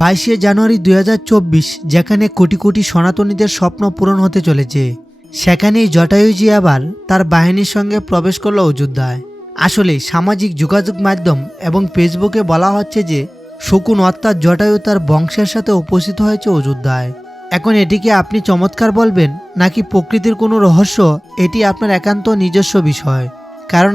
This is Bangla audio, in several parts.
বাইশে জানুয়ারি দু হাজার চব্বিশ, যেখানে কোটি কোটি সনাতনীদের স্বপ্ন পূরণ হতে চলেছে। সেখানেই জটায়ুজি আবার তার বাহিনীর সঙ্গে প্রবেশ করল অযোধ্যায়। আসলে সামাজিক যোগাযোগ মাধ্যম এবং ফেসবুকে বলা হচ্ছে যে, শকুন অর্থাৎ জটায়ু তার বংশের সাথে উপস্থিত হয়েছে অযোধ্যায়। এখন এটিকে আপনি চমৎকার বলবেন, নাকি প্রকৃতির কোনো রহস্য? এটি আপনার একান্ত নিজস্ব বিষয়। কারণ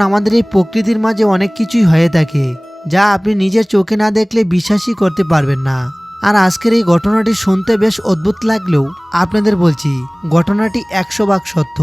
আমাদের এই প্রকৃতির মাঝে অনেক কিছুই হয়ে থাকে। যা আপনি নিজের চোখে না দেখলে বিশ্বাসই করতে পারবেন না। আর আজকের এই ঘটনাটি শুনতে বেশ অদ্ভুত লাগলেও আপনাদের বলছি, ঘটনাটি একশো ভাগ সত্য।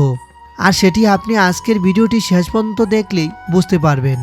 আর সেটি আপনি আজকের ভিডিওটি শেষ পর্যন্ত দেখলেই বুঝতে পারবেন।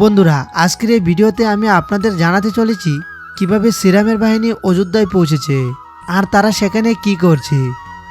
বন্ধুরা, আজকের এই ভিডিওতে আমি আপনাদের জানাতে চলেছি, কীভাবে শ্রীরামের বাহিনী অযোধ্যায় পৌঁছেছে, আর তারা সেখানে কি করছে,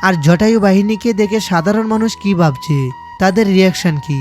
আর জটায়ু বাহিনীকে দেখে সাধারণ মানুষ কি ভাবছে, তাদের রিয়াকশন কি।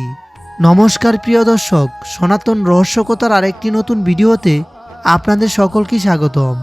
নমস্কার প্রিয় দর্শক, সনাতন রহস্যকতার আরেকটি নতুন ভিডিওতে আপনাদের সকলকে স্বাগতম।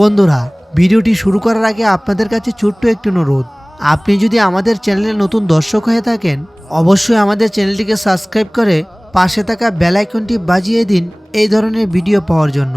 বন্ধুরা, ভিডিওটি শুরু করার আগে আপনাদের কাছে ছোট্ট একটি অনুরোধ। আপনি যদি আমাদের চ্যানেলে নতুন দর্শক হয়ে থাকেন, অবশ্যই আমাদের চ্যানেলটিকে সাবস্ক্রাইব করে পাশে থাকা বেল আইকনটি বাজিয়ে দিন এই ধরনের ভিডিও পাওয়ার জন্য।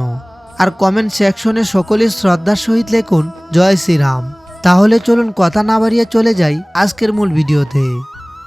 আর কমেন্ট সেকশনে সকলের শ্রদ্ধার সহিত লেখুন, জয় শ্রীরাম তাহলে চলুন কথা না বাড়িয়ে চলে যাই আজকের মূল ভিডিওতে।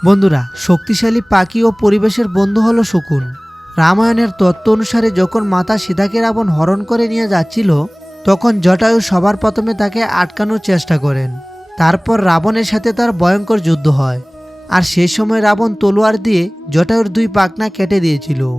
বন্ধুরা, শক্তিশালী পাখি ও পরিবেশের বন্ধু হলো শকুন। রামায়ণের তত্ত্ব অনুসারে যখন মাতা সীতাকে রাবণ হরণ করে নিয়ে যাচ্ছিল, তখন জটায়ু সবার প্রথমে তাকে আটকানোর চেষ্টা করেন। তারপর রাবণের সাথে তার ভয়ঙ্কর যুদ্ধ হয়। আর সেই সময় রাবণ তলোয়ার দিয়ে জটায়ুর দুই পাকনা কেটে দিয়েছিল,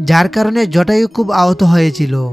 যার কারণে জটায়ু খুব আহত হয়েছিল।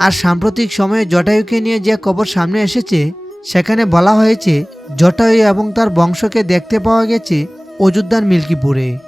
আর সাম্প্রতিক সময়ে জটায়ুকে নিয়ে যে কবর সামনে এসেছে, সেখানে বলা হয়েছে, জটায়ু এবং তার বংশকে দেখতে পাওয়া গেছে অযোধ্যার মিল্কিপুরে।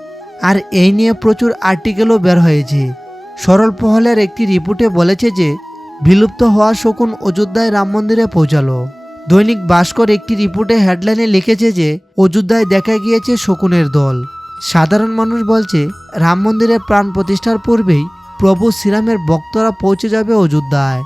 আর এই নিয়ে প্রচুর আর্টিকেলও বের হয়েছে। সরল পহলের একটি রিপোর্টে বলেছে যে, বিলুপ্ত হওয়া শকুন অযোধ্যায় রাম মন্দিরে পৌঁছালো। দৈনিক ভাস্কর একটি রিপোর্টে হেডলাইনে লিখেছে যে, অযোধ্যায় দেখা গিয়েছে শকুনের দল। সাধারণ মানুষ বলছে, রাম মন্দিরে প্রাণ প্রতিষ্ঠার পূর্বেই প্রভু শ্রীরামের ভক্তরা পৌঁছে যাবে অযোধ্যায়।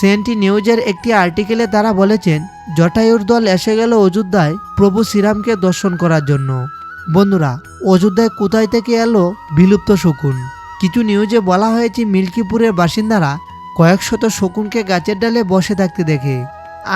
সেন্টি নিউজের একটি আর্টিকেলে তারা বলেছেন, জটায়ুর দল এসে গেল অযোধ্যায় প্রভু শ্রীরামকে দর্শন করার জন্য। বন্ধুরা, অযোধ্যায় কোথায় থেকে এলো বিলুপ্ত শকুন? কিছু নিউজে বলা হয়েছে মিল্কিপুরের বাসিন্দারা কয়েক শত শকুনকে গাছের ডালে বসে থাকতে দেখে,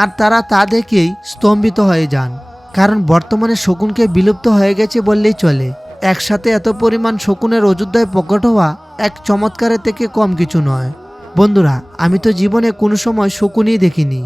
আর তারা তা দেখেই স্তম্ভিত হয়ে যান। কারণ বর্তমানে শকুনকে বিলুপ্ত হয়ে গেছে বললেই চলে। একসাথে এত পরিমাণ শকুনের অযোধ্যায় প্রকট হওয়া এক চমৎকারের থেকে কম কিছু নয়। বন্ধুরা, আমি তো জীবনে কোনো সময় শকুনই দেখিনি,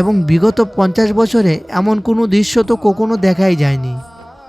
এবং বিগত পঞ্চাশ বছরে এমন কোনো দৃশ্য তো কখনো দেখাই যায়নি।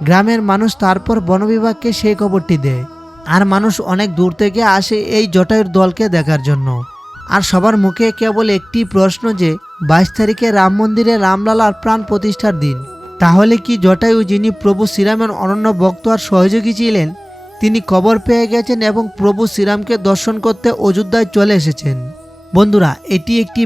গ্রামের মানুষ তারপর বন বিভাগকে সেই খবরটি দেয়। আর মানুষ অনেক দূর থেকে আসে এই জটায়ুর দলকে দেখার জন্য। আর সবার মুখে কেবল একটি প্রশ্ন যে, বাইশ তারিখে রাম মন্দিরে রামলালার প্রাণ প্রতিষ্ঠার দিন। তাহলে কি জটায়ু যিনি প্রভু শ্রীরামের অনন্য ভক্ত আর সহযোগী ছিলেন, তিনি কবর পেয়ে গেছেন এবং প্রভু শ্রীরামকে দর্শন করতে অযোধ্যায় চলে এসেছেন? বন্ধুরা, এটি একটি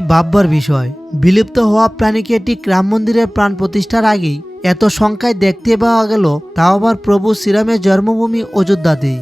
ভাববার বিষয়। বিলুপ্ত হওয়া প্রাণীকে এটি রাম মন্দিরের প্রাণ প্রতিষ্ঠার আগেই এত সংখ্যায় দেখতে পাওয়া গেল, তাও আবার প্রভু শ্রীরামের জন্মভূমি অযোধ্যাতেই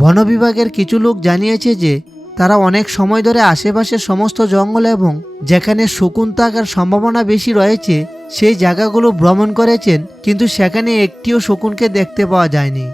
বন বিভাগের কিছু লোক জানিয়েছে যে, তারা অনেক সময় ধরে আশেপাশের সমস্ত জঙ্গল এবং যেখানে শকুন থাকার সম্ভাবনা বেশি রয়েছে, সেই জায়গাগুলো ভ্রমণ করেছেন, কিন্তু সেখানে একটিও শকুনকে দেখতে পাওয়া যায়নি।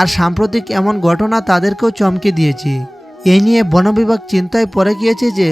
আর সাম্প্রতিক এমন ঘটনা তাদেরকেও চমকে দিয়েছে। এই নিয়ে বন বিভাগ চিন্তায় পড়ে গিয়েছে যে,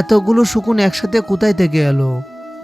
এতগুলো শকুন একসাথে কোথায় থেকে এলো?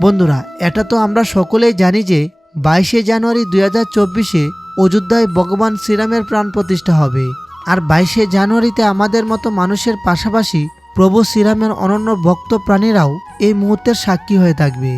বন্ধুরা, এটা তো আমরা সকলেই জানি যে বাইশে জানুয়ারি দুই হাজার চব্বিশে অযোধ্যায় ভগবান শ্রীরামের প্রাণ প্রতিষ্ঠা হবে। আর বাইশে জানুয়ারিতে আমাদের মতো মানুষের পাশাপাশি প্রভু শ্রীরামের অনন্য ভক্ত প্রাণীরাও এই মুহূর্তের সাক্ষী হয়ে থাকবে,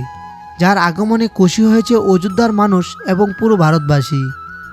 যার আগমনে খুশি হয়েছে অযোধ্যার মানুষ এবং পুরো ভারতবাসী।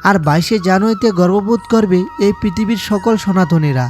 আর বাইশে জানুয়ারিতে গর্ববোধ করবে এই পৃথিবীর সকল সনাতনীরা,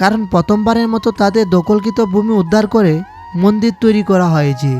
কারণ প্রথমবারের মতো তাদের দখলকৃত ভূমি উদ্ধার করে মন্দির তৈরি করা হয়েছে,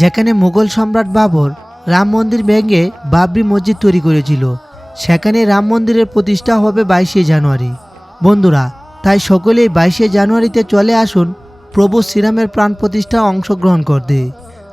যেখানে মুঘল সম্রাট বাবর রাম মন্দির ভেঙে বাবরি মসজিদ তৈরি করেছিল। সেখানে রাম মন্দিরের প্রতিষ্ঠা হবে বাইশে জানুয়ারি। বন্ধুরা, তাই সকলেই বাইশে জানুয়ারিতে চলে আসুন প্রভু শ্রীরামের প্রাণ প্রতিষ্ঠা অংশগ্রহণ করতে।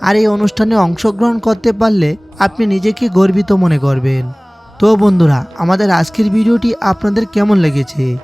আর এই অনুষ্ঠানে অংশগ্রহণ করতে পারলে আপনি নিজেকে গর্বিত মনে করবেন। তো বন্ধুরা, আমাদের আজকের ভিডিওটি আপনাদের কেমন লেগেছে?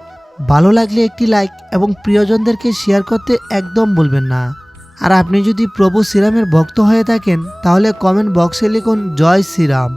ভালো লাগলে একটি লাইক এবং প্রিয়জনদেরকে শেয়ার করতে একদম বলবেন না। আর আপনি যদি প্রভু শ্রীরামের ভক্ত হয়ে থাকেন, তাহলে কমেন্ট বক্সে লিখুন, জয় শ্রীরাম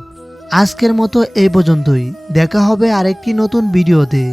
আজকের মতো এই পর্যন্তই। দেখা হবে আরেকটি নতুন ভিডিওতে।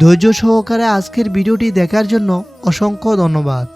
ধৈর্য সহকারে আজকের ভিডিওটি দেখার জন্য অসংখ্য ধন্যবাদ।